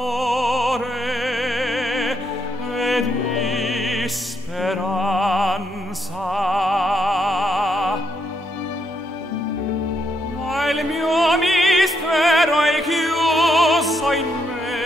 amore e di speranza ma il mio mistero è chiuso in me.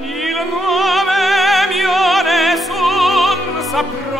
Il nome mio nessun saprà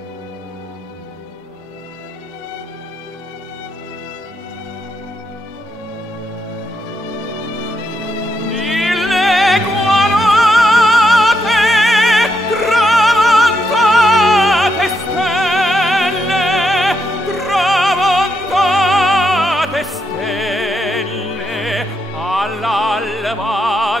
selva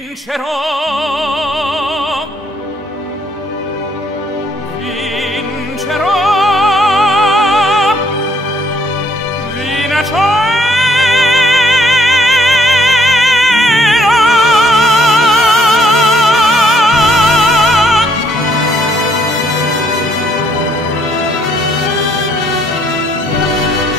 vincerò.